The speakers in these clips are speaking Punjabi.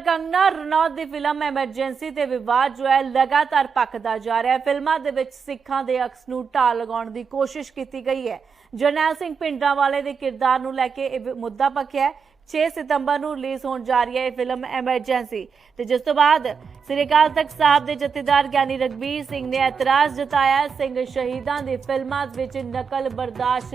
ਕੰਗਨਾ ਰਣੌਤ ਦੀ ਫਿਲਮ ਐਮਰਜੈਂਸੀ ਤੇ ਵਿਵਾਦ ਜੋ ਹੈ ਲਗਾਤਾਰ ਪੱਕਦਾ ਜਾ ਰਿਹਾ ਹੈ। ਫਿਲਮਾਂ ਦੇ ਵਿੱਚ ਸਿੱਖਾਂ ਦੇ ਅਕਸ ਨੂੰ ਢਾਲ ਲਗਾਉਣ ਦੀ ਕੋਸ਼ਿਸ਼ ਕੀਤੀ ਗਈ ਹੈ। ਜਰਨੈਲ ਸਿੰਘ ਪਿੰਡਰਾਵਾਲੇ ਦੇ ਕਿਰਦਾਰ ਨੂੰ ਲੈ ਕੇ ਇਹ ਮੁੱਦਾ ਪੱਕਿਆ ਹੈ। 6 ਸਤੰਬਰ ਨੂੰ ਰਿਲੀਜ਼ ਹੋਣ ਜਾ ਰਹੀ ਹੈ ਇਹ ਫਿਲਮ ਐਮਰਜੈਂਸੀ ਤੇ ਜਿਸ ਤੋਂ ਬਾਅਦ ਸ੍ਰੀ ਅਕਾਲ ਤਖਤ ਸਾਹਿਬ ਦੇ ਜਥੇਦਾਰ ਗਿਆਨੀ ਰਗਬੀਰ ਸਿੰਘ ਨੇ ਇਤਰਾਜ਼ ਜਤਾਇਆ ਸਿੰਘ ਸ਼ਹੀਦਾਂ ਦੀ ਫਿਲਮਾਂ ਵਿੱਚ ਨਕਲ ਬਰਦਾਸ਼ਤ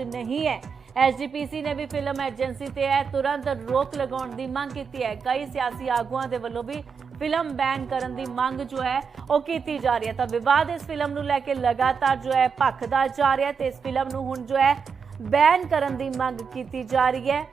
ਨਹੀਂ ਹੈ। ਐਸਜੀਪੀਸੀ ਨੇ ਵੀ ਫਿਲਮ ਏਜੰਸੀ ਤੇ ਹੈ ਤੁਰੰਤ ਰੋਕ ਲਗਾਉਣ ਦੀ ਮੰਗ ਕੀਤੀ ਹੈ। ਕਈ ਸਿਆਸੀ ਆਗੂਆਂ ਦੇ ਵੱਲੋਂ ਵੀ ਫਿਲਮ ਬੈਨ ਕਰਨ ਦੀ ਮੰਗ ਜੋ ਹੈ ਉਹ ਕੀਤੀ ਜਾ ਰਹੀ ਹੈ। ਤਾਂ ਵਿਵਾਦ ਇਸ ਫਿਲਮ ਨੂੰ ਲੈ ਕੇ ਲਗਾਤਾਰ ਜੋ ਹੈ ਭਖਦਾ ਜਾ ਰਿਹਾ ਤੇ ਇਸ ਫਿਲਮ ਨੂੰ ਹੁਣ ਜੋ ਹੈ ਬੈਨ ਕਰਨ ਦੀ ਮੰਗ ਕੀਤੀ ਜਾ ਰਹੀ ਹੈ।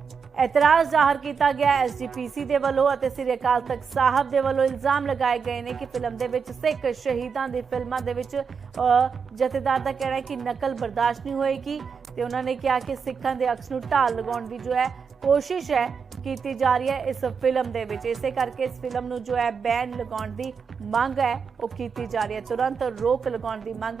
ਇਤਰਾਜ਼ ਜ਼ਾਹਰ ਕੀਤਾ ਗਿਆ ਐਸਜੀਪੀਸੀ ਦੇ ਵੱਲੋਂ ਅਤੇ ਸ੍ਰੀ ਅਕਾਲ ਤਖਤ ਸਾਹਿਬ ਦੇ ਵੱਲੋਂ ਇਲਜ਼ਾਮ ਲਗਾਏ ਗਏ ਨੇ ਕਿ ਫਿਲਮ ਦੇ ਵਿੱਚ ਸਿੱਖ ਸ਼ਹੀਦਾਂ ਦੀ ਫਿਲਮਾਂ ਦੇ ਵਿੱਚ ਅ, ਜਥੇਦਾਰ ਦਾ ਕਹਿਣਾ ਹੈ ਕਿ ਨਕਲ ਬਰਦਾਸ਼ਤ ਨਹੀਂ ਹੋਏਗੀ। ਤੇ ਉਹਨਾਂ ਨੇ ਕਿਹਾ ਕਿ ਸਿੱਖਾਂ ਦੇ ਅਕਸ ਨੂੰ ਢਾਲ ਲਗਾਉਣ ਦੀ ਜੋ ਹੈ ਕੋਸ਼ਿਸ਼ ਹੈ ਕੀਤੀ ਜਾ ਰਹੀ ਹੈ ਇਸ ਫਿਲਮ ਦੇ ਵਿੱਚ। ਇਸੇ ਕਰਕੇ ਇਸ ਫਿਲਮ ਨੂੰ ਜੋ ਹੈ ਬੈਨ ਲਗਾਉਣ ਦੀ ਮੰਗ ਹੈ, ਉਹ ਕੀਤੀ ਜਾ ਰਹੀ ਹੈ। ਤੁਰੰਤ ਰੋਕ ਲਗਾਉਣ ਦੀ ਮੰਗ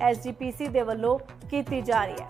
ਐਸਜੀਪੀਸੀ ਦੇ ਵੱਲੋਂ ਕੀਤੀ ਜਾ ਰਹੀ ਹੈ।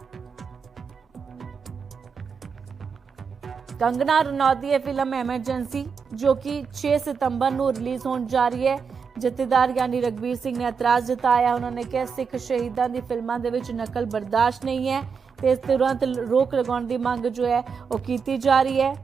ਕੰਗਨਾ ਰਣੌਤ ਦੀ ਇਹ ਫਿਲਮ ਐਮਰਜੈਂਸੀ, ਜੋ ਕਿ 6 ਸਤੰਬਰ ਨੂੰ ਰਿਲੀਜ਼ ਹੋਣ ਜਾ ਰਹੀ ਹੈ। ਜਥੇਦਾਰ ਯਾਨੀ ਰਗਵੀਰ ਸਿੰਘ ਨੇ ਇਤਰਾਜ਼ ਜਤਾਇਆ, ਉਹਨਾਂ ਨੇ ਕਿਹਾ, ਸਿੱਖ ਸ਼ਹੀਦਾਂ ਦੀ ਫਿਲਮਾਂ ਦੇ ਵਿੱਚ ਨਕਲ ਬਰਦਾਸ਼ਤ ਨਹੀਂ ਹੈ। ਤੇ ਇਸ ਤੁਰੰਤ ਰੋਕ ਲਗਾਉਣ ਦੀ ਮੰਗ ਜੋ ਹੈ ਉਹ ਕੀਤੀ ਜਾ ਰਹੀ ਹੈ।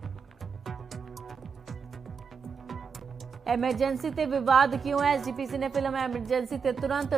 ਐਮਰਜੈਂਸੀ ਤੇ ਵਿਵਾਦ ਕਿਉਂ ਹੈ? ਐਸਜੀਪੀਸੀ ਨੇ ਫਿਲਮ ਐਮਰਜੈਂਸੀ ਤੇ ਤੁਰੰਤ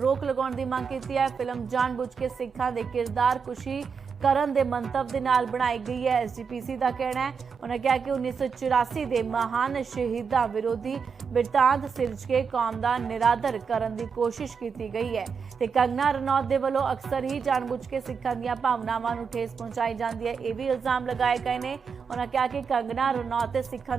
ਰੋਕ ਲਗਾਉਣ ਦੀ ਮੰਗ ਕੀਤੀ ਹੈ। ਫਿਲਮ ਜਾਣਬੁੱਝ ਕੇ ਸਿੱਖਾਂ ਦੇ ਕਿਰਦਾਰ ਕੁਸ਼ੀ ਕਰਨ ਦੇ ਮੰਤਵ ਦੇ ਨਾਲ ਬਣਾਈ ਗਈ ਹੈ। ਐਸਜੀਪੀਸੀ ਦਾ ਕਹਿਣਾ ਹੈ, ਉਹਨਾਂ ਕਿਹਾ ਕਿ 1984 ਦੇ ਮਹਾਨ ਸ਼ਹੀਦਾਂ ਵਿਰੋਧੀ ਬਿਰਤਾਂਤ ਸਿਰਜ ਕੇ ਕੌਮ ਦਾ ਨਿਰਾਦਰ ਕਰਨ ਦੀ ਕੋਸ਼ਿਸ਼ ਕੀਤੀ ਗਈ ਹੈ ਤੇ ਕੰਗਨਾ ਰਣੌਤ ਦੇ ਵੱਲੋਂ ਅਕਸਰ ਹੀ ਜਾਣਬੁੱਝ ਕੇ ਸਿੱਖਾਂ ਦੀਆਂ ਭਾਵਨਾਵਾਂ ਨੂੰ ਠੇਸ ਪਹੁੰਚਾਈ ਜਾਂਦੀ ਹੈ। ਇਹ ਵੀ ਇਲਜ਼ਾਮ ਲਗਾਏ ਗਏ ਨੇ। ਉਹਨਾਂ ਕਿਹਾ ਕਿ ਕੰਗਨਾ ਰਣੌਤ ਤੇ ਸਿੱਖਾਂ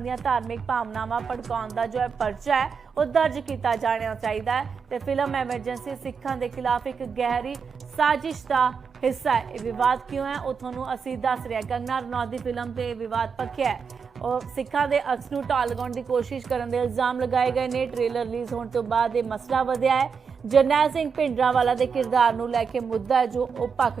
ਦੀਆਂ ਧਾਰਮਿਕ ਭਾਵਨਾਵਾਂ ਭੜਕਾਉਣ ਦਾ ਜੋ ਹੈ ਪਰਚਾ ਹੈ, ਉਹ ਦਰਜ ਕੀਤਾ ਜਾਣਾ ਚਾਹੀਦਾ ਹੈ ਤੇ ਫਿਲਮ ਐਮਰਜੈਂਸੀ ਸਿੱਖਾਂ ਦੇ ਖਿਲਾਫ ਇੱਕ ਗਹਿਰੀ ਸਾਜ਼ਿਸ਼ ਦਾ ਹਿੱਸਾ ਹੈ। ਇਹ ਵਿਵਾਦ ਕਿਉਂ ਹੈ? ਉਹ ਤੁਹਾਨੂੰ ਅਸੀਂ ਦੱਸ ਰਿਹਾ ਕੰਗਨਾ ਰਣੌਤ ਦੀ ਫਿਲਮ ਤੇ ਵਿਵਾਦ ਪੱਕਿਆ ਹੈ। ਉਹ ਸਿੱਖਾਂ ਦੇ ਅਕਸ ਨੂੰ ਢਾਲ ਲਗਾਉਣ ਦੀ ਕੋਸ਼ਿਸ਼ ਕਰਨ ਦੇ ਇਲਜ਼ਾਮ ਲਗਾਏ ਗਏ ਨੇ। ਟ੍ਰੇਲਰ ਰਿਲੀਜ਼ ਹੋਣ ਤੋਂ ਬਾਅਦ ਇਹ ਮਸਲਾ ਵਧਿਆ ਹੈ। ਜਰਨੈਲ ਸਿੰਘ ਭਿੰਡਰਾਵਾਲਾ ਦੇ ਕਿਰਦਾਰ ਨੂੰ ਲੈ ਕੇ ਮੁੱਦਾ ਹੈ ਜੋ ਉਹ ਪੱਕ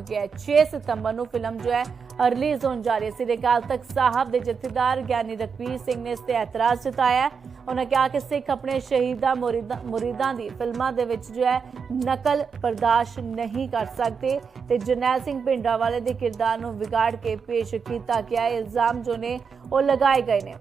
ਗਿਆ ਹੈ। 6 ਸਤੰਬਰ ਨੂੰ ਫਿਲਮ ਜੋ ਹੈ, ਰਿਲੀਜ਼ ਹੋਣ ਜਾ ਰਹੀ ਹੈ। ਸ੍ਰੀ ਅਕਾਲ ਤਖਤ ਸਾਹਿਬ ਦੇ ਜਥੇਦਾਰ ਗਿਆਨੀ ਰਕਬੀਰ ਸਿੰਘ ਨੇ ਇਸ ਤੇ ਇਤਰਾਜ਼ ਜਤਾਇਆ ਉਹਨਾਂ ਕਿਹਾ ਕਿ ਸਿੱਖ ਆਪਣੇ ਸ਼ਹੀਦਾਂ ਮੁਰੀਦਾਂ ਮੁਰੀਦਾਂ ਦੀ ਫਿਲਮਾਂ ਦੇ ਵਿੱਚ ਜੋ ਹੈ, ਨਕਲ ਬਰਦਾਸ਼ਤ ਨਹੀਂ ਕਰ ਸਕਦੇ ਤੇ ਜਰਨੈਲ ਸਿੰਘ ਭਿੰਡਰਾਵਾਲੇ ਦੇ ਕਿਰਦਾਰ ਨੂੰ ਵਿਗਾੜ ਕੇ ਪੇਸ਼ ਕੀਤਾ ਗਿਆ ਇਲਜ਼ਾਮ ਜੋ ਨੇ ਉਹ ਲਗਾਏ ਗਏ ਨੇ।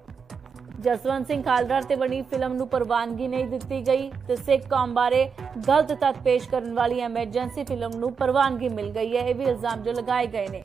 ਜਸਵੰਤ ਸਿੰਘ ਖਾਲੜਾ ਤੇ ਬਣੀ ਫਿਲਮ ਨੂੰ ਪ੍ਰਵਾਨਗੀ ਨਹੀਂ ਦਿੱਤੀ ਗਈ ਤੇ ਸਿੱਖ ਕੌਮ ਬਾਰੇ ਗਲਤ ਤੱਥ ਪੇਸ਼ ਕਰਨ ਵਾਲੀ ਐਮਰਜੈਂਸੀ ਫਿਲਮ ਨੂੰ ਪ੍ਰਵਾਨਗੀ ਮਿਲ ਗਈ ਹੈ। ਇਹ ਵੀ ਇਲਜ਼ਾਮ ਜੋ ਲਗਾਏ ਗਏ ਨੇ।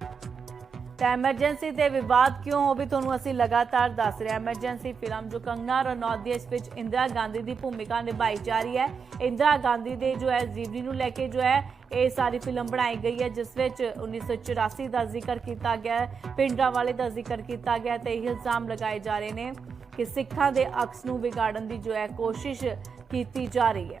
ਤਾਂ ਐਮਰਜੈਂਸੀ ਤੇ ਵਿਵਾਦ ਕਿਉਂ ਹੋ? ਵੀ ਤੁਹਾਨੂੰ ਅਸੀਂ ਲਗਾਤਾਰ ਦੱਸ ਰਹੇ ਐਮਰਜੈਂਸੀ ਫਿਲਮ ਜੋ ਕੰਗਨਾ ਰਣੌਤ ਦੀ ਇਸ ਵਿੱਚ ਇੰਦਰਾ ਗਾਂਧੀ ਦੀ ਭੂਮਿਕਾ ਨਿਭਾਈ ਜਾ ਰਹੀ ਹੈ। ਇੰਦਰਾ ਗਾਂਧੀ ਦੇ ਜੋ ਹੈ, ਜੀਵਨੀ ਨੂੰ ਲੈ ਕੇ ਜੋ ਹੈ, ਇਹ ਸਾਰੀ ਫਿਲਮ ਬਣਾਈ ਗਈ ਹੈ, ਜਿਸ ਵਿੱਚ 1984 ਦਾ ਜ਼ਿਕਰ ਕੀਤਾ ਗਿਆ ਹੈ ਪਿੰਡਰਾਂ ਵਾਲੇ ਦਾ ਜ਼ਿਕਰ ਕੀਤਾ ਗਿਆ ਹੈ ਤੇ ਇਹ ਇਲਜ਼ਾਮ ਲਗਾਏ ਜਾ ਰਹੇ ਨੇ ਕਿ ਸਿੱਖਾਂ ਦੇ ਅਕਸ ਨੂੰ ਵਿਗਾੜਨ ਦੀ ਜੋ ਹੈ, ਕੋਸ਼ਿਸ਼ ਕੀਤੀ ਜਾ ਰਹੀ ਹੈ।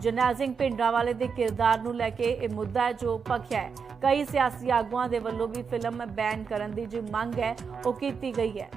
ਜਰਨੈਲ ਸਿੰਘ ਭਿੰਡਰਾਵਾਲੇ ਦੇ ਕਿਰਦਾਰ ਨੂੰ ਲੈ ਕੇ ਇਹ ਮੁੱਦਾ ਹੈ ਜੋ ਪੱਖਿਆ ਹੈ। ਕਈ ਸਿਆਸੀ ਆਗੂਆਂ ਦੇ ਵੱਲੋਂ ਵੀ ਫਿਲਮ ਬੈਨ ਕਰਨ ਦੀ ਜੋ ਮੰਗ ਹੈ, ਉਹ ਕੀਤੀ ਗਈ ਹੈ।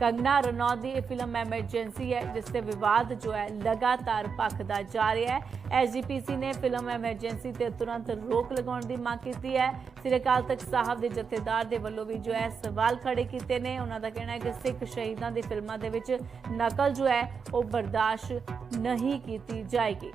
ਕੰਗਨਾ ਰਣੌਤ ਦੀ ਇਹ ਫਿਲਮ ਐਮਰਜੈਂਸੀ ਹੈ, ਜਿਸ ਤੇ ਵਿਵਾਦ ਜੋ ਹੈ, ਲਗਾਤਾਰ ਭਖਦਾ ਜਾ ਰਿਹਾ ਹੈ। ਐਸਜੀਪੀਸੀ ਨੇ ਫਿਲਮ ਐਮਰਜੈਂਸੀ ਤੇ ਤੁਰੰਤ ਰੋਕ ਲਗਾਉਣ ਦੀ ਮੰਗ ਕੀਤੀ ਹੈ। ਸ੍ਰੀ ਅਕਾਲ ਤਖਤ ਸਾਹਿਬ ਦੇ ਜਥੇਦਾਰ ਦੇ ਵੱਲੋਂ ਵੀ ਜੋ ਹੈ, ਸਵਾਲ ਖੜੇ ਕੀਤੇ ਨੇ। ਉਹਨਾਂ ਦਾ ਕਹਿਣਾ ਹੈ ਕਿ ਸਿੱਖ ਸ਼ਹੀਦਾਂ ਦੀ ਫਿਲਮਾਂ ਦੇ ਵਿੱਚ ਨਕਲ ਜੋ ਹੈ, ਉਹ ਬਰਦਾਸ਼ਤ ਨਹੀਂ ਕੀਤੀ ਜਾਏਗੀ।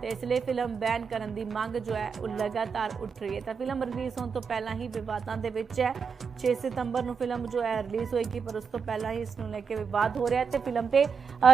ਤੇ ਇਸ ਲਈ ਫਿਲਮ ਬੈਨ ਕਰਨ ਦੀ ਮੰਗ ਜੋ ਹੈ, ਉਹ ਲਗਾਤਾਰ ਉੱਠ ਰਹੀ ਹੈ। ਤਾਂ ਫਿਲਮ ਰਿਲੀਜ਼ ਹੋਣ ਤੋਂ ਪਹਿਲਾਂ ਹੀ ਵਿਵਾਦਾਂ ਦੇ ਵਿੱਚ ਹੈ। 6 ਸਤੰਬਰ ਨੂੰ ਫਿਲਮ ਜੋ ਹੈ, ਰਿਲੀਜ਼ ਹੋਏਗੀ, ਪਰ ਉਸ ਤੋਂ ਪਹਿਲਾਂ ਹੀ ਇਸ ਨੂੰ ਲੈ ਕੇ ਵਿਵਾਦ ਹੋ ਰਿਹਾ ਹੈ ਤੇ ਫਿਲਮ ਤੇ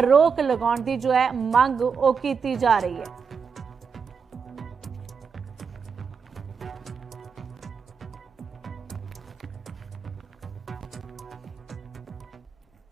ਰੋਕ ਲਗਾਉਣ ਦੀ ਜੋ ਹੈ, ਮੰਗ ਉਹ ਕੀਤੀ ਜਾ ਰਹੀ ਹੈ।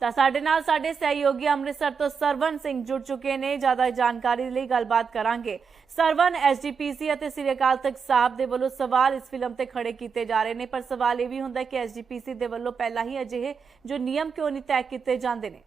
ਤਾਂ ਸਾਡੇ ਨਾਲ ਸਾਡੇ ਸਹਿਯੋਗੀ ਅੰਮ੍ਰਿਤਸਰ ਤੋਂ ਸਰਵਨ ਸਿੰਘ ਜੁੜ ਚੁੱਕੇ ਨੇ। ਜ਼ਿਆਦਾ ਜਾਣਕਾਰੀ ਲਈ ਗੱਲਬਾਤ ਕਰਾਂਗੇ। ਸਰਵਨ ਐਸਜੀਪੀਸੀ ਅਤੇ ਸ੍ਰੀ ਅਕਾਲ ਤਖਤ ਸਾਹਿਬ ਦੇ ਵੱਲੋਂ ਸਵਾਲ ਇਸ ਫਿਲਮ ਤੇ ਖੜੇ ਕੀਤੇ ਜਾ ਰਹੇ ਨੇ। ਪਰ ਸਵਾਲ ਇਹ ਵੀ ਹੁੰਦਾ ਹੈ ਕਿ ਐਸਜੀਪੀਸੀ ਦੇ ਵੱਲੋਂ ਪਹਿਲਾਂ ਹੀ ਅਜਿਹੇ ਜੋ ਨਿਯਮ ਕਿਉਂ ਨਹੀਂ ਤੈਅ ਕੀਤੇ ਜਾਂਦੇ ਨੇ?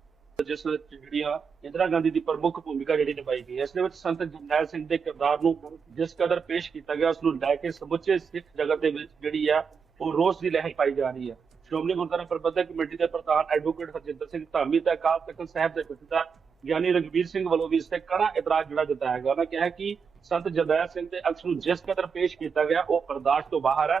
ਜਿਸ ਵਿੱਚ ਜਿਹੜੀਆਂ ਇੰਦਰਾ ਗਾਂਧੀ ਦੀ ਪ੍ਰਮੁੱਖ ਭੂਮਿਕਾ ਜਿਹੜੀ ਨਿਭਾਈ ਗਈ ਇਸ ਦੇ ਵਿੱਚ ਸੰਤ ਜਰਨੈਲ ਸਿੰਘ ਦੇ ਕਿਰਦਾਰ ਨੂੰ ਜਿਸ ਕਦਰ ਪੇਸ਼ ਕੀਤਾ ਗਿਆ, ਉਸ ਨੂੰ ਲੈ ਕੇ ਸਮੁੱਚੇ ਸਿੱਖ ਜਗਤ ਦੇ ਵਿੱਚ ਜਿਹੜੀ ਆ, ਉਹ ਰੋਸ ਦੀ ਲਹਿਰ ਪਾਈ ਜਾ ਰਹੀ ਹੈ ਸ਼੍ਰੋਮਣੀ ਗੁਰਦੁਆਰਾ ਪ੍ਰਬੰਧਕ ਕਮੇਟੀ ਦੇ ਪ੍ਰਧਾਨ ਐਡਵੋਕੇਟ ਹਰਜਿੰਦਰ ਸਿੰਘ ਧਾਮੀ ਤੇ ਅਕਾਲ ਤਖਤ ਸਾਹਿਬ ਦੇ ਜਥੇਦਾਰ ਗਿਆਨੀ ਰਗਵੀਰ ਸਿੰਘ ਵੱਲੋਂ ਵੀ ਇਸ ਤੇ ਕੜਾ ਇਤਰਾਜ਼ ਜਿਹੜਾ ਜਤਾਇਆ ਗਿਆ। ਉਹਨਾਂ ਕਿਹਾ ਕਿ ਸੰਤ ਜਰਨੈਲ ਸਿੰਘ ਦੇ ਅਕਸ ਨੂੰ ਜਿਸ ਕਦਰ ਪੇਸ਼ ਕੀਤਾ ਗਿਆ, ਉਹ ਬਰਦਾਸ਼ਤ ਤੋਂ ਬਾਹਰ ਹੈ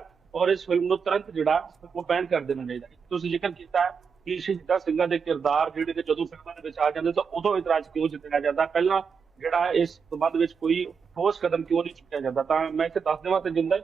ਔਰ ਇਸ ਫਿਲਮ ਨੂੰ ਤੁਰੰਤ ਜਿਹੜਾ, ਉਹ ਬੈਨ ਕਰ ਦੇਣਾ ਚਾਹੀਦਾ। ਤੁਸੀਂ ਜ਼ਿਕਰ ਕੀਤਾ ਕਿ ਸ਼ਹੀਦਾਂ ਸਿੰਘਾਂ ਦੇ ਕਿਰਦਾਰ ਜਿਹੜੇ ਨੇ ਜਦੋਂ ਫਿਲਮਾਂ ਦੇ ਵਿੱਚ ਆ ਜਾਂਦੇ ਤਾਂ ਉਦੋਂ ਇਤਰਾਜ਼ ਕਿਉਂ ਜਤਾਇਆ ਜਾਂਦਾ? ਪਹਿਲਾਂ ਜਿਹੜਾ ਇਸ ਸੰਬੰਧ ਵਿੱਚ ਕੋਈ ਠੋਸ ਕਦਮ ਕਿਉਂ ਨਹੀਂ ਚੁੱਕਿਆ ਜਾਂਦਾ? ਤਾਂ ਮੈਂ ਇੱਥੇ ਦੱਸ ਦੇਵਾਂ ਤਜਿੰਦਰ,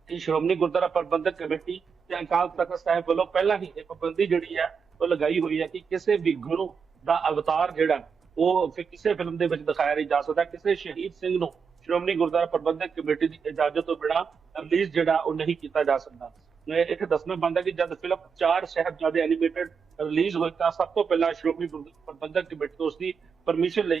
ਕਿ ਸ਼੍ਰੋਮਣੀ ਗੁਰਦੁਆਰਾ ਪ੍ਰਬੰਧਕ ਕਮੇਟੀ ਤੇ ਅਕਾਲ ਤਖਤ ਸਾਹਿਬ ਵੱਲੋਂ ਪਹਿਲਾਂ ਹੀ ਇਹ ਪਾਬੰਦੀ ਜਿਹੜੀ ਹੈ, ਉਹ ਲਗਾਈ ਹੋਈ ਹੈ ਕਿ ਕਿਸੇ ਵੀ ਗੁਰੂ ਦਾ ਅਵਤਾਰ ਜਿਹੜਾ, ਉਹ ਕਿਸੇ ਫਿਲਮ ਦੇ ਵਿੱਚ ਦਿਖਾਇਆ ਨਹੀਂ ਜਾ ਸਕਦਾ। ਕਿਸੇ ਸ਼ਹੀਦ ਸਿੰਘ ਨੂੰ ਸ਼੍ਰੋਮਣੀ ਗੁਰਦੁਆਰਾ ਪ੍ਰਬੰਧਕ ਕਮੇਟੀ ਦੀ ਇਜਾਜ਼ਤ ਤੋਂ ਬਿਨਾਂ ਰਿਲੀਜ਼ ਜਿਹੜਾ, ਉਹ ਨਹੀਂ ਕੀਤਾ ਜਾ ਸਕਦਾ। ਇੱਥੇ ਦੱਸਣਾ ਬਣਦਾ ਕਿ ਜਦ ਫਿਲਮ ਚਾਰ ਸਾਹਿਬਜ਼ਾਦੇ ਐਨੀਮੇਟਡ ਰਿਲੀਜ਼ ਹੋਈ ਤਾਂ ਸਭ ਤੋਂ ਪਹਿਲਾਂ ਸ਼੍ਰੋਮਣੀ ਪ੍ਰਬੰਧਕ ਕਮੇਟੀ ਤੋਂ ਉਸਦੀ ਪਰਮਿਸ਼ਨ ਲਈ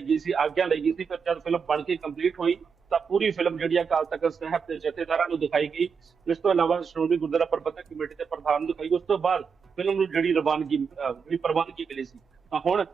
ਗਈ ਸੀ ਆਗਿਆ ਲਈ ਗਈ ਸੀ ਫਿਰ ਜਦ ਫਿਲਮ ਬਣ ਕੇ ਕੰਪਲੀਟ ਹੋਈ ਤਾਂ ਪੂਰੀ ਫਿਲਮ ਜਿਹੜੀ ਆ ਅਕਾਲ ਤਖਤ ਸਾਹਿਬ ਦੇ ਜਥੇਦਾਰਾਂ ਨੂੰ ਦਿਖਾਈ ਗਈ। ਇਸ ਤੋਂ ਇਲਾਵਾ ਸ਼੍ਰੋਮਣੀ ਗੁਰਦੁਆਰਾ ਪ੍ਰਬੰਧਕ ਕਮੇਟੀ ਦੇ ਪ੍ਰਧਾਨ ਨੂੰ ਦਿਖਾਈ ਉਸ ਤੋਂ ਬਾਅਦ ਫਿਲਮ ਨੂੰ ਜਿਹੜੀ ਰਵਾਨਗੀ ਅਹ, ਜਿਹੜੀ ਪ੍ਰਬੰਧਕੀ ਮਿਲੀ ਸੀ। ਤਾਂ ਹੁਣ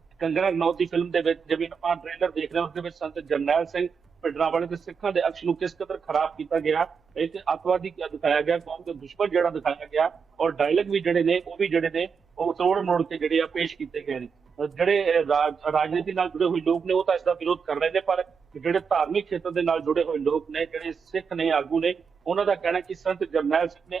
ਕੰਗਨਾ ਰਣੌਤ ਦੀ ਫਿਲਮ ਦੇ ਵਿੱਚ ਜਿਵੇਂ ਆਪਾਂ ਟ੍ਰੇਲਰ ਦੇਖ ਰਹੇ ਹਾਂ ਉਸ ਦੇ ਵਿੱਚ ਸੰਤ ਜਰਨੈਲ ਸਿੰਘ ਪਿੰਡਰਾਵਾਲੇ ਦੇ ਸਿੱਖਾਂ ਦੇ ਅਕਸ਼ ਨੂੰ ਕਿਸ ਕਦਰ ਖਰਾਬ ਕੀਤਾ ਗਿਆ ਇੱਕ ਅੱਤਵਾਦੀ ਕਿਆ ਦਿਖਾਇਆ ਗਿਆ, ਕੌਮ ਦੇ ਦੁਸ਼ਮਣ ਜਿਹੜਾ ਦਿਖਾਇਆ ਗਿਆ, ਔਰ ਡਾਇਲੌਗ ਵੀ ਜਿਹੜੇ ਨੇ, ਉਹ ਵੀ ਜਿਹੜੇ ਨੇ, ਉਹ ਤੋੜ ਮੋੜ ਕੇ ਜਿਹੜੇ ਆ ਪੇਸ਼ ਕੀਤੇ ਗਏ ਨੇ। ਜਿਹੜੇ ਰਾਜਨੀਤੀ ਨਾਲ ਜੁੜੇ ਹੋਏ ਲੋਕ ਨੇ, ਉਹ ਤਾਂ ਇਸ ਦਾ ਵਿਰੋਧ ਕਰ ਰਹੇ ਨੇ, ਪਰ ਜਿਹੜੇ ਧਾਰਮਿਕ ਖੇਤਰ ਦੇ ਨਾਲ ਜੁੜੇ ਹੋਏ ਲੋਕ ਨੇ, ਜਿਹੜੇ ਸਿੱਖ ਨੇ, ਆਗੂ ਨੇ, ਉਹਨਾਂ ਦਾ ਕਹਿਣਾ ਕਿ ਸੰਤ ਜਰਨੈਲ ਸਿੰਘ ਨੇ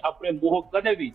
ਆਪਣੇ ਮੂੰਹੋਂ ਕਦੇ ਵੀ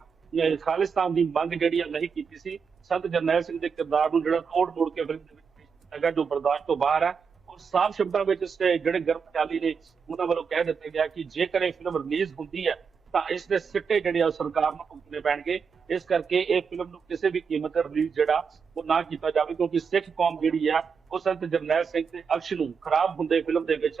ਖਾਲਿਸਤਾਨ ਦੀ ਮੰਗ ਜਿਹੜੀ ਆ ਨਹੀਂ ਕੀਤੀ ਸੀ। ਸੰਤ ਜਰਨੈਲ ਸਿੰਘ ਦੇ ਕਿਰਦਾਰ ਨੂੰ ਜਿਹੜਾ ਤੋੜ ਮੋੜ ਕੇ ਫਿਲਮ ਦੇ ਵਿੱਚ ਪੇਸ਼ ਗਿਆ, ਜੋ ਬਰਦਾਸ਼ਤ ਤੋਂ ਬਾਹਰ ਹੈ ਸਾਫ਼ ਸ਼ਬਦਾਂ ਵਿੱਚ ਜਿਹੜੇ ਗਰਭਚਾਲੀ ਨੇ, ਉਹਨਾਂ ਵੱਲੋਂ ਕਹਿ ਦਿੱਤਾ ਗਿਆ ਕਿ ਜੇਕਰ ਇਹ ਫਿਲਮ ਰਿਲੀਜ਼ ਹੁੰਦੀ ਹੈ, ਤਾਂ ਇਸ ਦੇ ਸਿੱਟੇ ਜਿਹੜੇ ਆ ਸਰਕਾਰ ਨੂੰ ਭੁਗਤਣੇ ਪੈਣਗੇ। ਇਸ ਕਰਕੇ ਇਹ ਫਿਲਮ ਨੂੰ ਕਿਸੇ ਵੀ ਕੀਮਤ ਤੇ ਰਿਲੀਜ਼ ਜਿਹੜਾ, ਉਹ ਨਾ ਕੀਤਾ ਜਾਵੇ, ਕਿਉਂਕਿ ਸਿੱਖ ਕੌਮ ਜਿਹੜੀ ਆ, ਉਹ ਸੰਤ ਜਰਨੈਲ ਸਿੰਘ ਦੇ ਅਕਸ਼ ਨੂੰ ਖਰਾਬ ਹੁੰਦੇ ਫਿਲਮ ਦੇ ਵਿੱਚ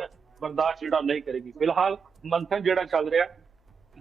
ਬਰਦਾਸ਼ਤ ਜਿਹੜਾ ਨਹੀਂ ਕਰੇਗੀ। ਫਿਲਹਾਲ ਮੰਥਨ ਜਿਹੜਾ ਚੱਲ ਰਿਹਾ,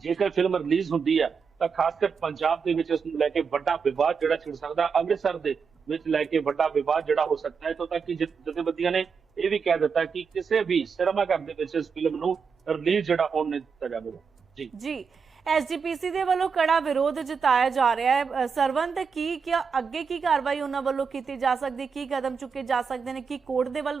ਜੇਕਰ ਫਿਲਮ ਰਿਲੀਜ਼ ਹੁੰਦੀ ਹੈ, ਤਾਂ ਖਾਸ ਕਰ ਪੰਜਾਬ ਦੇ ਵਿੱਚ ਇਸ ਨੂੰ ਲੈ ਕੇ ਵੱਡਾ ਵਿਵਾਦ ਜਿਹੜਾ ਛਿੜ ਸਕਦਾ, ਅੰਮ੍ਰਿਤਸਰ ਦੇ ਵਿੱਚ ਲੈ ਕੇ ਵੱਡਾ ਵਿਵਾਦ ਜਿਹੜਾ ਹੋ ਸਕਦਾ ਹੈ। ਤੋਂ ਤੱਕ ਕਿ ਜਥੇਬੰਦੀਆਂ ਨੇ ਇਹ ਵੀ ਕਹਿ ਦਿੱਤਾ ਕਿ ਕਿਸੇ ਵੀ ਸਿਨੇਮਾ ਘਰ ਦੇ ਵਿੱਚ ਇਸ ਫਿਲਮ ਨੂੰ ਰਿਲੀਜ਼ ਜਿਹੜਾ ਹੋਣ ਨਹੀਂ ਦਿੱਤਾ ਜਾਵੇਗਾ। ਜੀ। ਜੀ। ਐਸਜੀਪੀਸੀ ਦੇ ਵੱਲੋਂ ਕੜਾ ਵਿਰੋਧ ਜਤਾਇਆ ਜਾ ਰਿਹਾ ਹੈ। ਸਰਵੰਤ ਕੀ ਕੀ ਅੱਗੇ ਕੀ ਕਾਰਵਾਈ ਉਹਨਾਂ ਵੱਲੋਂ ਕੀਤੀ ਜਾ ਸਕਦੀ? ਕੀ ਕਦਮ ਚੁੱਕੇ ਜਾ ਸਕਦੇ ਨੇ? ਕੀ ਕੋਰਟ ਦੇ ਵੱਲ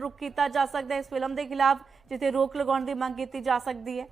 ਰੁਕ ਕੀਤਾ ਜਾ ਸਕਦਾ ਹੈ ਇਸ ਫਿਲਮ ਦੇ ਖਿਲਾਫ ਜਿੱਥੇ ਰੋਕ ਲਗਾਉਣ ਦੀ ਮੰਗ ਕੀਤੀ ਜਾ ਸਕਦੀ ਹੈ?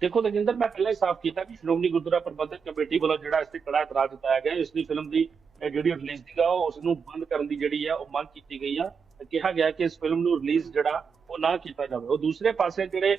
ਦੇਖੋ ਤਜਿੰਦਰ ਮੈਂ ਪਹਿਲਾਂ ਹੀ ਸਾਫ਼ ਕੀਤਾ ਕਿ ਸ਼੍ਰੋਮਣੀ ਗੁਰਦੁਆਰਾ ਪ੍ਰਬੰਧਕ ਕਮੇਟੀ ਵੱਲੋਂ ਜਿਹੜਾ ਇਸ ਤੇ ਕੜਾ ਇਤਰਾਜ਼ ਜਤਾਇਆ ਗਿਆ ਇਸ ਦੀ ਫਿਲਮ ਦੀ ਜਿਹੜੀ ਰਿਲੀਜ਼ ਦੀ ਗਾ ਉਸ ਨੂੰ ਬੰਦ ਕਰਨ ਦੀ ਜਿਹੜੀ ਆ ਉਹ ਮੰਗ ਕੀਤੀ ਗਈ ਆ। ਕਿਹਾ ਗਿਆ ਕਿ ਇਸ ਫਿਲਮ ਨੂੰ ਰਿਲੀਜ਼ ਜਿਹੜਾ ਉਹ ਨਾ ਕੀਤਾ ਜਾਵੇ। ਉਹ ਦੂਸਰੇ ਪਾਸੇ ਜਿਹੜੇ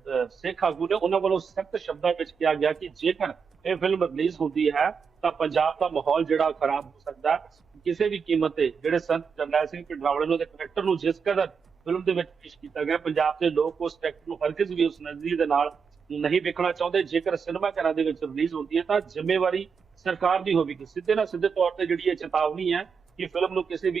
ਸਿੱਖ ਆਗੂ ਨੇ, ਉਹਨਾਂ ਵੱਲੋਂ ਸਖਤ ਸ਼ਬਦਾਂ ਵਿੱਚ ਕਿਹਾ ਗਿਆ ਕਿ ਜੇਕਰ ਇਹ ਫਿਲਮ ਰਿਲੀਜ਼ ਹੁੰਦੀ ਹੈ, ਤਾਂ ਪੰਜਾਬ ਦਾ ਮਾਹੌਲ ਜਿਹੜਾ ਖਰਾਬ ਹੋ ਸਕਦਾ ਕਿਸੇ ਵੀ ਕੀਮਤ ਤੇ ਜਿਹੜੇ ਸੰਤ ਜਰਨੈਲ ਸਿੰਘ ਪਿੰਡਰਾਵਲੇ ਨੂੰ ਦੇ ਕਰੈਕਟਰ ਨੂੰ ਜਿਸ ਕਦਰ ਫਿਲਮ ਦੇ ਵਿੱਚ ਪੇਸ਼ ਕੀਤਾ ਗਿਆ, ਪੰਜਾਬ ਦੇ ਲੋਕ ਉਸ ਕਰੈਕਟਰ ਨੂੰ ਹਰਗਿਜ਼ ਵੀ ਉਸ ਨਜ਼ਰੀਏ ਦੇ ਨਾਲ ਨਹੀਂ ਵੇਖਣਾ ਚਾਹੁੰਦੇ। ਜੇਕਰ ਸਿਨੇਮਾ ਘਰਾਂ ਦੇ ਵਿੱਚ ਰਿਲੀਜ਼ ਹੁੰਦੀ ਹੈ, ਤਾਂ ਜ਼ਿੰਮੇਵਾਰੀ ਸਰਕਾਰ ਦੀ ਹੋਵੇਗੀ। ਸਿੱਧੇ ਨਾ ਸਿੱਧੇ ਤੌਰ ਤੇ ਜਿਹੜੀ ਇਹ ਚੇਤਾਵਨੀ ਹੈ ਕਿ ਫਿਲਮ ਨੂੰ ਕਿਸੇ ਵੀ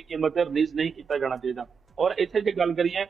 ਕੀਮਤ ਤੇ ਰਿਲੀਜ਼ ਨਹੀਂ ਕੀਤਾ ਜਾਣਾ ਚਾਹੀਦਾ। ਔਰ ਇੱਥੇ ਜੇ ਗੱਲ ਕਰੀਏ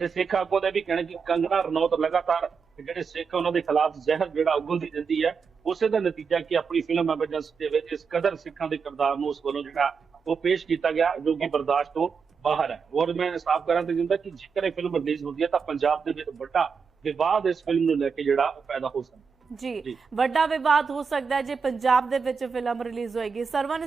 ਤੇ ਸਿੱਖ ਆਗੂ ਦਾ ਵੀ ਕਹਿਣਾ ਕਿ ਕੰਗਣਾ ਰਣੌਤ ਲਗਾਤਾਰ ਜਿਹੜੇ ਸਿੱਖ ਉਹਨਾਂ ਦੇ ਖਿਲਾਫ ਜ਼ਹਿਰ ਜਿਹੜਾ ਉਗਲਦੀ ਦਿੰਦੀ ਹੈ, ਉਸੇ ਦਾ ਨਤੀਜਾ ਕਿ ਆਪਣੀ ਫਿਲਮ ਐਮਰਜੈਂਸੀ ਦੇ ਵਿੱਚ ਇਸ ਕਦਰ ਸਿੱਖਾਂ ਦੇ ਕਿਰਦਾਰ ਨੂੰ ਉਸ ਵੱਲੋਂ ਜਿਹੜਾ ਉਹ ਪੇਸ਼ ਕੀਤਾ ਗਿਆ, ਜੋ ਕਿ ਬਰਦਾਸ਼ਤ ਤੋਂ ਬਾਹਰ ਹੈ। ਔਰ ਮੈਂ ਸਾਫ਼ ਕਰਾਂ ਤੇ ਜਿੰਦਾ ਕਿ ਜੇਕਰ ਇਹ ਫਿਲਮ ਰਿਲੀਜ਼ ਹੁੰਦੀ ਹੈ ਤਾਂ ਪੰਜਾਬ ਦੇ ਵਿੱਚ ਵੱਡਾ ਵਿਵਾਦ ਇਸ ਫਿਲਮ ਨੂੰ ਲੈ ਕੇ ਜਿਹੜਾ ਉਹ ਪੈਦਾ ਹੋ ਸਕਦਾ ਜੀ। ਵੱਡਾ ਵਿਵਾਦ ਹੋ ਸਕਦਾ ਹੈ ਜੇ ਪੰਜਾਬ ਦੇ ਵਿੱਚ ਫਿਲਮ ਰਿਲੀਜ਼ ਹੋਏਗੀ। ਸਰਵਨ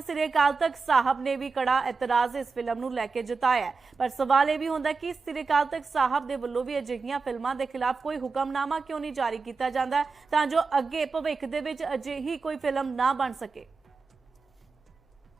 ਸ੍ਰੀ ਅਕਾਲ ਤਖਤ ਸਾਹਿਬ ਨੇ ਵੀ ਕੜਾ ਇਤਰਾਜ਼ ਇਸ ਫਿਲਮ ਨੂੰ ਲੈ ਕੇ ਜਤਾਇਆ। ਪਰ ਸਵਾਲ ਇਹ ਵੀ ਹੁੰਦਾ ਕਿ ਸ੍ਰੀ ਅਕਾਲ ਤਖਤ ਸਾਹਿਬ ਦੇ ਵੱਲੋਂ ਵੀ ਅਜਿਹੀਆਂ ਫਿਲਮਾਂ ਦੇ ਖਿਲਾਫ ਕੋਈ ਹੁਕਮਨਾਮਾ ਕਿਉਂ ਨਹੀਂ ਜਾਰੀ ਕੀਤਾ ਜਾਂਦਾ ਤਾਂ ਜੋ ਅੱਗੇ ਭਵਿੱਖ ਦੇ ਵਿੱਚ ਅਜਿਹੀ ਕੋਈ ਫਿਲਮ ਨਾ ਬਣ ਸਕੇ।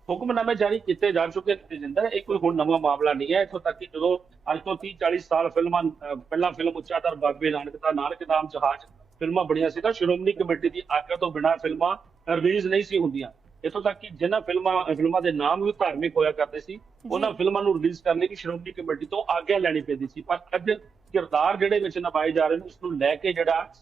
ਹੁਕਮਨਾਮੇ ਜਾਰੀ ਕੀਤੇ ਜਾ ਚੁੱਕੇ ਨੇ ਜਿੰਦਰ ਇਹ ਕੋਈ ਹੁਣ ਨਵਾਂ ਮਾਮਲਾ ਨਹੀਂ ਹੈ। ਇੱਥੋਂ ਤੱਕ ਕਿ ਜਦੋਂ ਅੱਜ ਤੋਂ 30 40 ਸਾਲ ਫਿਲਮਾਂ ਪਹਿਲਾਂ ਫਿਲਮ ਉੱਚਾਦਰ ਬਾਬੇ ਨਾਨਕ ਦਾ ਨਾਨਕ ਨਾਮ ਜਹਾਜ਼ ਫਿਲਮਾਂ ਬਣੀਆਂ ਸੀ ਤਾਂ ਸ਼੍ਰੋਮਣੀ ਕਮੇਟੀ ਦੀ ਆਗਿਆ ਤੋਂ ਬਿਨਾਂ ਫਿਲਮਾਂ ਰਿਲੀਜ਼ ਨਹੀਂ ਸੀ ਹੁੰਦੀਆਂ। ਇੱਥੋਂ ਤੱਕ ਕਿ ਜਿਨ੍ਹਾਂ ਫਿਲਮਾਂ ਫਿਲਮਾਂ ਦੇ ਨਾਮ ਵੀ ਧਾਰਮਿਕ ਹੋਇਆ ਕਰਦੇ ਸੀ ਉਹਨਾਂ ਫਿਲਮਾਂ ਨੂੰ ਰਿਲੀਜ਼ ਕਰਨ ਲਈ ਸ਼੍ਰੋਮਣੀ ਕਮੇਟੀ ਤੋਂ ਆਗਿਆ ਲੈਣੀ ਪੈਂਦੀ ਸੀ। ਪਰ ਅੱਜ ਕਿਰਦਾਰ ਜਿਹੜੇ ਵਿੱਚ ਨਿਭਾਏ ਜਾ ਰਹੇ ਨੇ ਉਸ ਨੂੰ ਲੈ ਕੇ ਜਿਹੜਾ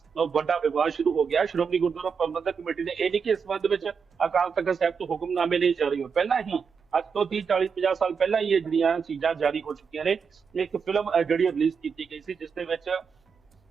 ਉਹ ਵੱਡਾ ਵਿਵਾਦ ਸ਼ੁਰੂ ਹੋ ਗਿਆ। ਸ਼੍ਰੋਮਣੀ ਗੁਰਦੁਆਰਾ ਪ੍ਰਬੰਧਕ ਕਮੇਟੀ ਨੇ ਇਹ ਨਹੀਂ ਕਿ ਇਸ ਸੰਬੰਧ ਵਿੱਚ ਅਕਾਲ ਤਖਤ ਸਾਹਿਬ ਤੋਂ ਹੁਕਮਨਾਮੇ ਨਹੀਂ ਜਾਰੀ ਹੋਏ। ਪਹਿਲਾਂ ਹੀ ਅੱਜ ਤੋਂ 30 40 50 ਸਾਲ ਪਹਿਲਾਂ ਹੀ ਇਹ ਜਿਹੜੀਆਂ ਚੀਜ਼ਾਂ ਜਾਰੀ ਹੋ ਚੁੱਕੀਆਂ ਨੇ ਇੱਕ ਫਿਲਮ ਜਿਹੜੀ ਰਿਲੀਜ਼ ਕੀਤੀ ਗਈ ਸੀ ਜਿਸ ਦੇ ਵਿੱਚ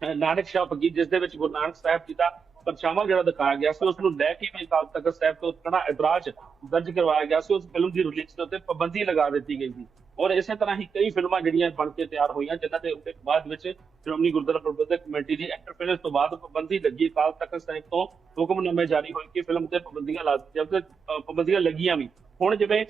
ਨਾਨਕ ਸ਼ਾਹ ਫਕੀਰ, ਜਿਸ ਦੇ ਵਿੱਚ ਗੁਰੂ ਨਾਨਕ ਸਾਹਿਬ ਜੀ ਦਾ ਪਰਛਾਵਾਂ ਜਿਹੜਾ ਦਿਖਾਇਆ ਗਿਆ ਸੀ, ਉਸ ਨੂੰ ਲੈ ਕੇ ਵੀ ਅਕਾਲ ਤਖਤ ਸਾਹਿਬ ਤੋਂ ਕੜਾ ਇਤਰਾਜ਼ ਦਰਜ ਕਰਵਾਇਆ ਗਿਆ ਸੀ। ਉਸ ਫਿਲਮ ਦੀ ਰਿਲੀਜ਼ ਦੇ ਉੱਤੇ ਪਾਬੰਦੀ ਲਗਾ ਦਿੱਤੀ ਗਈ ਸੀ। ਔਰ ਇਸੇ ਤਰ੍ਹਾਂ ਹੀ ਕਈ ਫਿਲਮਾਂ ਜਿਹੜੀਆਂ ਬਣ ਕੇ ਤਿਆਰ ਹੋਈਆਂ, ਜਿਨ੍ਹਾਂ ਦੇ ਉੱਤੇ ਬਾਅਦ ਵਿੱਚ ਸ਼੍ਰੋਮਣੀ ਗੁਰਦੁਆਰਾ ਪ੍ਰਬੰਧਕ ਕਮੇਟੀ ਦੀ ਇੰਟਰਫੇਰੈਂਸ ਤੋਂ ਬਾਅਦ ਪਾਬੰਦੀ ਲੱਗੀ। ਅਕਾਲ ਤਖਤ ਸਾਹਿਬ ਤੋਂ ਹੁਕਮਨਾਮੇ ਜਾਰੀ ਹੋਏ ਕਿ ਫਿਲਮ ਤੇ ਪਾਬੰਦੀਆਂ ਲਾ ਦਿੱਤੀਆਂ ਤੇ ਪਾਬੰਦੀਆਂ ਲੱਗੀਆਂ ਵੀ। ਹੁਣ ਜਿਵੇਂ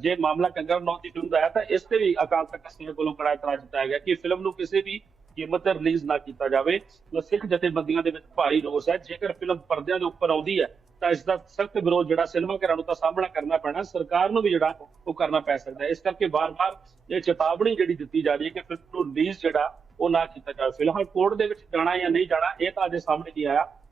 ਜੇ ਮਾਮਲਾ ਕੰਗਰ ਨੌ ਦੀ ਫਿਲਮ ਦਾ ਆਇਆ ਤਾਂ ਇਸ ਤੇ ਵੀ ਅਕਾਲ ਤਖਤ ਸਾਹਿਬ ਵੱਲੋਂ ਕੜਾ ਇਤਰਾਜ਼ ਜਤਾਇਆ ਗਿਆ ਕਿ ਫਿਲਮ ਨੂੰ ਕਿਸੇ ਵੀ ਕੀਮਤ ਤੇ ਰਿਲੀਜ਼ ਨਾ ਕੀਤਾ ਜਾਵੇ ਸਿੱਖ ਜਥੇਬੰਦੀਆਂ ਦੇ ਵਿੱਚ ਭਾਰੀ ਰੋਸ ਹੈ, ਜੇਕਰ ਫਿਲਮ ਪਰਦਿਆਂ ਦੇ ਉੱਪਰ ਆਉਂਦੀ ਹੈ, ਤਾਂ ਇਸ ਦਾ ਸਖਤ ਵਿਰੋਧ ਜਿਹੜਾ ਸਿਨੇਮਾ ਘਰਾਂ ਨੂੰ ਤਾਂ ਸਾਹਮਣਾ ਕਰਨਾ ਪੈਣਾ, ਸਰਕਾਰ ਨੂੰ ਵੀ ਜਿਹੜਾ ਉਹ ਕਰਨਾ ਪੈ ਸਕਦਾ ਇਸ ਕਰਕੇ ਵਾਰ-ਵਾਰ ਇਹ ਚੇਤਾਵਨੀ ਜਿਹੜੀ ਦਿੱਤੀ ਜਾ ਰਹੀ ਹੈ ਕਿ ਫਿਲਮ ਨੂੰ ਰਿਲੀਜ਼ ਜਿਹੜਾ ਉਹ ਨਾ ਕੀਤਾ ਜਾਵੇ। ਫਿਲਹਾਲ ਕੋਰਟ ਦੇ ਵਿੱਚ ਜਾਣਾ ਜਾਂ ਨਹੀਂ ਜਾਣਾ, ਇਹ ਤਾਂ ਅਜੇ ਸਾਹਮਣੇ ਨਹੀਂ ਆਇਆ,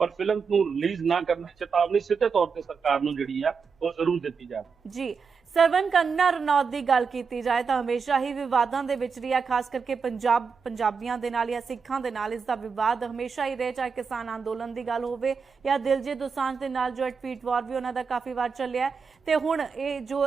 ਪਰ ਫਿਲਮ ਨੂੰ ਰਿਲੀਜ਼ ਨਾ ਕਰਨ ਦੀ ਚੇਤਾਵਨੀ ਸਿੱਧੇ ਤੌਰ ਤੇ ਸਰਕਾਰ ਨੂੰ ਜਿਹੜੀ ਆ, ਉਹ ਜ਼ਰੂਰ ਦਿੱਤੀ ਜਾਵੇ। ਜੀ ਸਰਵਨ ਕੰਗਨਾ ਰਣੌਤ ਦੀ ਗੱਲ ਕੀਤੀ ਜਾਏ ਤਾਂ ਹਮੇਸ਼ਾ ਹੀ ਵਿਵਾਦਾਂ ਦੇ ਵਿੱਚ ਰਹੀ ਹੈ ਖਾਸ ਕਰਕੇ ਪੰਜਾਬ, ਪੰਜਾਬੀਆਂ ਦੇ ਨਾਲ ਜਾਂ ਸਿੱਖਾਂ ਦੇ ਨਾਲ ਇਸ ਦਾ ਵਿਵਾਦ ਹਮੇਸ਼ਾ ਹੀ ਰਹੇ, ਚਾਹੇ ਕਿਸਾਨ ਅੰਦੋਲਨ ਦੀ ਗੱਲ ਹੋਵੇ ਜਾਂ ਦਿਲਜੀਤ ਦੋਸਾਂਝ ਦੇ ਨਾਲ ਜੋ ਟਵੀਟ ਵਾਰ ਵੀ ਉਹਨਾਂ ਦਾ ਕਾਫੀ ਵਾਰ ਚੱਲਿਆ ਹੈ। ਤੇ ਹੁਣ ਇਹ ਜੋ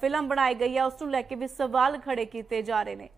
ਫਿਲਮ ਬਣਾਈ ਗਈ ਹੈ, ਉਸ ਨੂੰ ਲੈ ਕੇ ਵੀ ਸਵਾਲ ਖੜੇ ਕੀਤੇ ਜਾ ਰਹੇ ਨੇ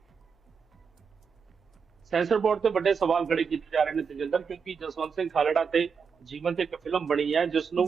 ਸੈਂਸਰ ਬੋਰਡ ਤੇ ਵੱਡੇ ਸਵਾਲ ਖੜੇ ਕੀਤੇ ਜਾ ਰਹੇ ਨੇ ਤੇਜਿੰਦਰ ਕਿਉਂਕਿ ਜਸਵੰਤ ਸਿੰਘ ਖਾਲੜਾ ਤੇ ਜੀਵਨ ਤੇ ਇੱਕ ਫਿਲਮ ਬਣੀ ਹੈ ਜਿਸ ਨੂੰ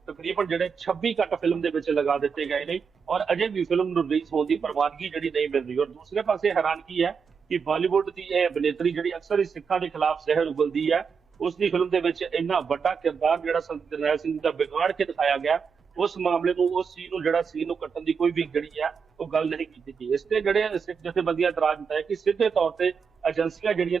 ਤਕਰੀਬਨ ਜਿਹੜੇ 26 ਕੱਟ ਫਿਲਮ ਦੇ ਵਿੱਚ ਲਗਾ ਦਿੱਤੇ ਗਏ ਨੇ ਔਰ ਅਜੇ ਵੀ ਫਿਲਮ ਨੂੰ ਰਿਲੀਜ਼ ਹੋਣ ਦੀ ਪ੍ਰਵਾਨਗੀ ਜਿਹੜੀ ਨਹੀਂ ਮਿਲ ਰਹੀ। ਔਰ ਦੂਸਰੇ ਪਾਸੇ ਹੈਰਾਨਗੀ ਹੈ ਕਿ ਬਾਲੀਵੁੱਡ ਦੀ ਇਹ ਅਭਿਨੇਤਰੀ ਜਿਹੜੀ ਅਕਸਰ ਹੀ ਸਿੱਖਾਂ ਦੇ ਖਿਲਾਫ ਜ਼ਹਿਰ ਉਗਲਦੀ ਹੈ ਉਸ ਦੀ ਫਿਲਮ ਦੇ ਵਿੱਚ ਇੰਨਾ ਵੱਡਾ ਕਿਰਦਾਰ ਜਿਹੜਾ ਸੰਤ ਜਰਨੈਲ ਸਿੰਘ ਦਾ ਵਿਗਾੜ ਕੇ ਦਿਖਾਇਆ ਗਿਆ ਉਸ ਮਾਮਲੇ ਨੂੰ ਉਸ ਚੀਜ਼ ਨੂੰ ਜਿਹੜਾ ਸੀਨ ਨੂੰ ਕੱਟਣ ਦੀ ਕੋਈ ਵੀ ਜਿਹੜੀ ਆ ਉਹ ਗੱਲ ਨਹੀਂ ਕੀਤੀ ਗਈ। ਇਸ ਤੇ ਜਿਹੜੇ ਸਿੱਖ ਜਥੇਬੰਦੀਆਂ ਇਤਰਾਜ਼ ਕੀਤਾ ਹੈ ਕਿ ਸਿੱਧੇ ਤੌਰ ਤੇ ਏਜੰਸੀਆਂ ਜਿਹੜੀਆਂ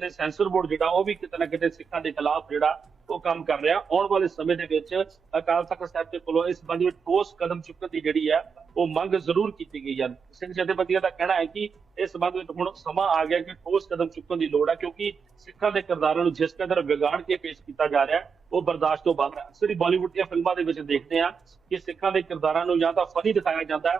ਨੇ ਸੈਂਸਰ ਬੋਰਡ ਜਿਹੜਾ ਉਹ ਵੀ ਕਿਤੇ ਨਾ ਕਿਤੇ ਸਿੱਖਾਂ ਦੇ ਖਿਲਾਫ ਜਿਹੜਾ ਉਹ ਕੰਮ ਕਰ ਰਿਹਾ। ਆਉਣ ਵਾਲੇ ਸਮੇਂ ਦੇ ਵਿੱਚ ਅਕਾਲ ਤਖਤ ਸਾਹਿਬ ਦੇ ਕੋਲੋਂ ਇਸ ਸੰਬੰਧ ਵਿੱਚ ਠੋਸ ਕਦਮ ਚੁੱਕਣ ਦੀ ਜਿਹੜੀ ਹੈ, ਉਹ ਮੰਗ ਜ਼ਰੂਰ ਕੀਤੀ ਗਈ ਹੈ। ਸਿੰਘ ਜਥੇਬੰਦੀਆਂ ਦਾ ਕਹਿਣਾ ਹੈ ਕਿ ਇਸ ਸੰਬੰਧ ਵਿੱਚ ਹੁਣ ਸਮਾਂ ਆ ਗਿਆ ਕਿ ਠੋਸ ਕਦਮ ਚੁੱਕਣ ਦੀ ਲੋੜ ਹੈ, ਕਿਉਂਕਿ ਸਿੱਖਾਂ ਦੇ ਕਿਰਦਾਰਾਂ ਨੂੰ ਜਿਸ ਕਦਰ ਵਿਗਾੜ ਕੇ ਪੇਸ਼ ਕੀਤਾ ਜਾ ਰਿਹਾ ਹੈ ਉਹ ਬਰਦਾਸ਼ਤ ਤੋਂ ਬਾਹਰ ਹੈ। ਅਕਸਰ ਹੀ ਬਾਲੀਵੁੱਡ ਦੀਆਂ ਫਿਲਮਾਂ ਦੇ ਵਿੱਚ ਦੇਖਦੇ ਆ ਕਿ ਸਿੱਖਾਂ ਦੇ ਕਿਰਦਾਰਾਂ ਨੂੰ ਜਾਂ ਤਾਂ ਫਨੀ ਦਿਖਾਇਆ ਜਾਂਦਾ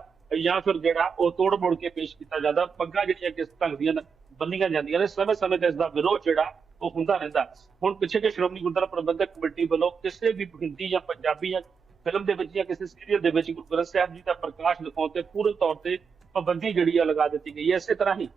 ਜਾਂ ਫਿਰ ਜਿਹੜਾ ਉਹ ਤੋੜ ਮੋੜ ਕੇ ਪੇਸ਼ ਕੀਤਾ ਜਾਂਦਾ। ਪੱਗਾਂ ਜਿਹੜੀਆਂ ਕਿਸ ਢੰਗ ਦੀਆਂ ਬੰਨੀਆਂ ਜਾਂਦੀਆਂ ਨੇ ਸਮੇਂ ਸਮੇਂ ਤੇ ਇਸ ਦਾ ਵਿਰੋਧ ਜਿਹੜਾ ਉਹ ਹੁੰਦਾ ਰਹਿੰਦਾ। ਹੁਣ ਪਿੱਛੇ ਜੇ ਸ਼੍ਰੋਮਣੀ ਗੁਰਦੁਆਰਾ ਪ੍ਰਬੰਧਕ ਕਮੇਟੀ ਵੱਲੋਂ ਕਿਸੇ ਵੀ ਹਿੰਦੀ ਜਾਂ ਪੰਜਾਬੀ ਜਾਂ ਫਿਲਮ ਦੇ ਵਿੱਚ ਜਾਂ ਕਿਸੇ ਸੀਰੀਅਲ ਦੇ ਵਿੱਚ ਗੁਰੂ ਗ੍ਰੰਥ ਸਾਹਿਬ ਜੀ ਦਾ ਪ੍ਰਕਾਸ਼ ਦਿਖਾਉਣ ਤੇ ਪੂਰਨ ਤੌਰ ਤੇ ਪਾਬੰਦੀ ਜਿਹੜੀ ਆ ਲਗਾ ਦਿੱਤੀ ਗਈ ਹੈ। ਇਸੇ ਤਰ੍ਹਾਂ ਹੀ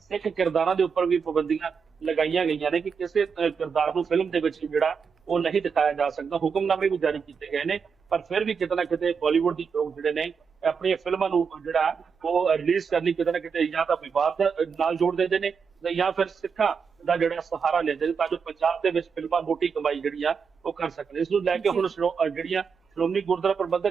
ਸਿੱਖ ਕਿਰਦਾਰਾਂ ਦੇ ਉੱਪਰ ਵੀ ਪਾਬੰਦੀਆਂ ਲਗਾਈਆਂ ਗਈਆਂ ਨੇ ਕਿ ਕਿਸੇ ਕਿਰਦਾਰ ਨੂੰ ਫਿਲਮ ਦੇ ਵਿੱਚ ਜਿਹੜਾ ਉਹ ਨਹੀਂ ਦਿਖਾਇਆ ਜਾ ਸਕਦਾ। ਹੁਕਮਨਾਮੇ ਵੀ ਜਾਰੀ ਕੀਤੇ ਗਏ ਨੇ, ਪਰ ਫਿਰ ਵੀ ਕਿਤੇ ਨਾ ਕਿਤੇ ਬਾਲੀਵੁੱਡ ਦੀ ਲੋਕ ਜਿਹੜੇ ਨੇ, ਆਪਣੀਆਂ ਫਿਲਮਾਂ ਨੂੰ ਜਿਹੜਾ ਉਹ ਰਿਲੀਜ਼ ਕਰਨ ਕਿਤੇ ਨਾ ਕਿਤੇ ਜਾਂ ਤਾਂ ਵਿਵਾਦ ਨਾਲ ਜੋੜ ਦਿੰਦੇ ਨੇ ਜਾਂ ਫਿਰ ਸਿੱਖਾਂ ਦਾ ਜਿਹੜਾ ਸਹਾਰਾ ਲੈਂਦੇ ਨੇ ਤਾਂ ਜੋ ਪੰਜਾਬ ਦੇ ਵਿੱਚ ਫਿਲਮਾਂ ਮੋਟੀ ਕਮਾਈ ਜਿਹੜੀ ਆ ਉਹ ਕਰ ਸਕਣ। ਇਸ ਨੂੰ ਲੈ ਕੇ ਹੁਣ ਸ਼੍ਰੋ- ਜਿਹੜੀਆਂ ਸ਼੍ਰੋਮਣੀ ਗੁਰਦੁਆਰਾ ਪ੍ਰਬੰਧਕ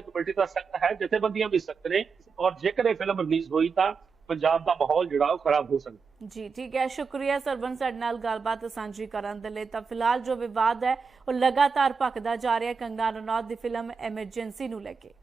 ਕਮੇਟੀ ਦਾ ਸਖਤ ਹੈ, ਜਥੇਬੰਦੀਆਂ ਵੀ ਸਖਤ ਨੇ ਔਰ ਜੇਕਰ ਇਹ ਫਿਲਮ ਰਿਲੀਜ਼ ਹੋਈ ਤਾਂ ਪੰਜਾਬ ਦਾ ਮਾਹੌਲ ਜਿਹੜਾ ਉਹ ਖਰਾਬ ਹੋ ਸਕਦਾ। ਜੀ ਠੀਕ ਹੈ। ਸ਼ੁਕਰੀਆ ਸਰਵਨ ਸਾਡੇ ਨਾਲ ਗੱਲਬਾਤ ਸਾਂਝੀ ਕਰਨ ਦੇ ਲਈ। ਤਾਂ ਫਿਲਹਾਲ ਜੋ ਵਿਵਾਦ ਹੈ ਉਹ ਲਗਾਤਾਰ ਭਖਦਾ ਜਾ ਰਿਹਾ ਹੈ। ਕੰਗਨਾ ਰਣੌਤ ਦੀ ਫਿਲਮ ਐਮਰਜੈਂਸੀ ਨੂੰ ਲੈ ਕੇ।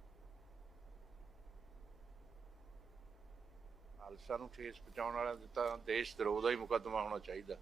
ਖਾਲਸਾ ਨੂੰ ਠੇਸ ਪਹੁੰਚਾਉਣ ਵਾਲਾ ਦਾ ਤਾਂ ਦੇਸ਼ ਧਰੋਹ ਦਾ ਹੀ ਮੁਕੱਦਮਾ ਹੋਣਾ ਚਾਹੀਦਾ।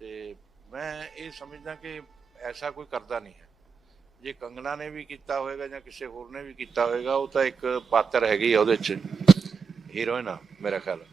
ਤੇ ਮੈਂ ਇਹ ਸਮਝਦਾ ਕਿ ਐਸਾ ਕੋਈ ਕਰਦਾ ਨਹੀਂ ਹੈ। ਜੇ ਕੰਗਣਾ ਨੇ ਵੀ ਕੀਤਾ ਹੋਵੇਗਾ ਜਾਂ ਕਿਸੇ ਹੋਰ ਨੇ ਵੀ ਕੀਤਾ ਹੋਵੇਗਾ ਉਹ ਤਾਂ ਇੱਕ ਪਾਤਰ ਹੈਗੀ ਆ ਉਹਦੇ ਚ। ਹੀਰੋਇਨ ਆ ਮੇਰਾ ਖਿਆਲ।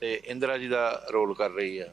ਤੇ ਇੰਦਰਾ ਜੀ ਦਾ ਰੋਲ ਕਰ ਰਹੀ ਆ।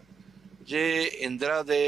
ਜੇ ਇੰਦਰਾ ਦੇ,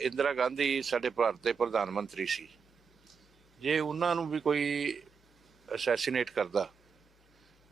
ਇੰਦਰਾ ਗਾਂਧੀ ਸਾਡੇ ਭਾਰਤ ਦੇ ਪ੍ਰਧਾਨ ਮੰਤਰੀ ਸੀ, ਜੇ ਉਹਨਾਂ ਨੂੰ ਵੀ ਕੋਈ ਅਸੈਸੀਨੇਟ ਕਰਦਾ,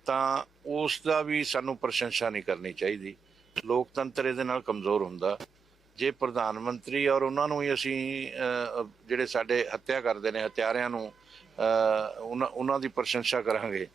ਤਾਂ ਉਸ ਦਾ ਵੀ ਸਾਨੂੰ ਪ੍ਰਸ਼ੰਸਾ ਨਹੀਂ ਕਰਨੀ ਚਾਹੀਦੀ। ਲੋਕਤੰਤਰ ਇਹਦੇ ਨਾਲ ਕਮਜ਼ੋਰ ਹੁੰਦਾ। ਜੇ ਪ੍ਰਧਾਨ ਮੰਤਰੀ ਔਰ ਉਹਨਾਂ ਨੂੰ ਹੀ ਅਸੀਂ ਜਿਹੜੇ ਸਾਡੇ ਹੱਤਿਆ ਕਰਦੇ ਨੇ ਹਤਿਆਰਿਆਂ ਨੂੰ ਉਹਨਾਂ ਉਹਨਾਂ ਦੀ ਪ੍ਰਸ਼ੰਸਾ ਕਰਾਂਗੇ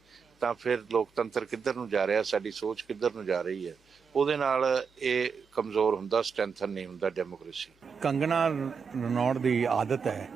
ਤਾਂ ਫਿਰ ਲੋਕਤੰਤਰ ਕਿੱਧਰ ਨੂੰ ਜਾ ਰਿਹਾ ਸਾਡੀ ਸੋਚ ਕਿੱਧਰ ਨੂੰ ਜਾ ਰਹੀ ਹੈ? ਉਹਦੇ ਨਾਲ ਇਹ ਕਮਜ਼ੋਰ ਹੁੰਦਾ ਸਟਰੈਂਥਨ ਨਹੀਂ ਹੁੰਦਾ ਡੈਮੋਕ੍ਰੇਸੀ ਕੰਗਣਾ ਰਣੌੜ ਦੀ ਆਦਤ ਹੈ।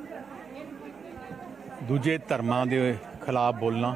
ਦੂਜੇ ਧਰਮਾਂ ਦੇ ਖਿਲਾਫ ਬੋਲਣਾ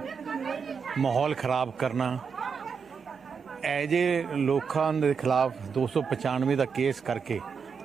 ਮਾਹੌਲ ਖਰਾਬ ਕਰਨਾ। ਐਜੇ ਲੋਕਾਂ ਦੇ ਖਿਲਾਫ 295 ਦਾ ਕੇਸ ਕਰਕੇ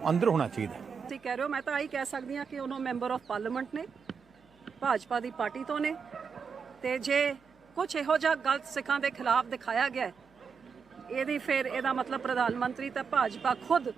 ਅੰਦਰ ਹੋਣਾ ਚਾਹੀਦਾ। ਤੁਸੀਂ ਕਹਿ ਰਹੇ ਹੋ ਮੈਂ ਤਾਂ ਆਹੀ ਕਹਿ ਸਕਦੀ ਹਾਂ ਕਿ ਉਹਨਾਂ ਮੈਂਬਰ ਆਫ ਪਾਰਲੀਮੈਂਟ ਨੇ ਭਾਜਪਾ ਦੀ ਪਾਰਟੀ ਤੋਂ ਨੇ। ਤੇ ਜੇ ਕੁਝ ਇਹੋ ਜਿਹਾ ਗਲਤ ਸਿੱਖਾਂ ਦੇ ਖਿਲਾਫ ਦਿਖਾਇਆ ਗਿਆ ਹੈ, ਇਹਦੀ ਫਿਰ ਇਹਦਾ ਮਤਲਬ ਪ੍ਰਧਾਨ ਮੰਤਰੀ ਤੇ ਭਾਜਪਾ ਖੁਦ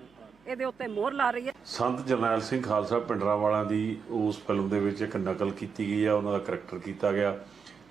ਇਹਦੇ ਉੱਤੇ ਮੋਹਰ ਲਾ ਰਹੀ ਹੈ। ਸੰਤ ਜਰਨੈਲ ਸਿੰਘ ਖਾਲਸਾ ਪਿੰਡਰਾਵਾਲਾ ਦੀ ਉਸ ਫਿਲਮ ਦੇ ਵਿੱਚ ਇੱਕ ਨਕਲ ਕੀਤੀ ਗਈ ਆ ਉਹਨਾਂ ਦਾ ਕਰੈਕਟਰ ਕੀਤਾ ਗਿਆ।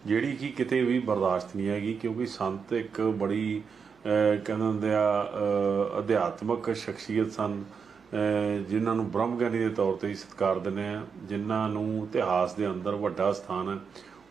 ਜਿਹੜੀ ਕਿ ਕਿਤੇ ਵੀ ਬਰਦਾਸ਼ਤ ਨਹੀਂ ਹੈਗੀ ਕਿਉਂਕਿ ਸੰਤ ਇੱਕ ਬੜੀ ਕਹਿੰਦੇ ਹੁੰਦੇ ਆ ਅਧਿਆਤਮਕ ਸ਼ਖਸੀਅਤ ਸਨ। ਅਹ, ਜਿਨ੍ਹਾਂ ਨੂੰ ਬ੍ਰਹਮ ਗਿਆਨੀ ਦੇ ਤੌਰ ਤੇ ਹੀ ਸਤਿਕਾਰ ਦਿੰਦੇ ਆ ਜਿਨ੍ਹਾਂ ਨੂੰ ਇਤਿਹਾਸ ਦੇ ਅੰਦਰ ਵੱਡਾ ਸਥਾਨ ਹੈ।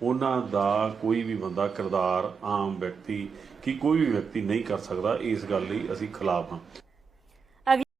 ਉਹਨਾਂ ਦਾ ਕੋਈ ਵੀ ਬੰਦਾ, ਕਿਰਦਾਰ ਆਮ ਵਿਅਕਤੀ, ਕਿ ਕੋਈ ਵੀ ਵਿਅਕਤੀ ਨਹੀਂ ਕਰ ਸਕਦਾ, ਇਸ ਗੱਲ ਲਈ ਅਸੀਂ ਖਿਲਾਫ ਹਾਂ।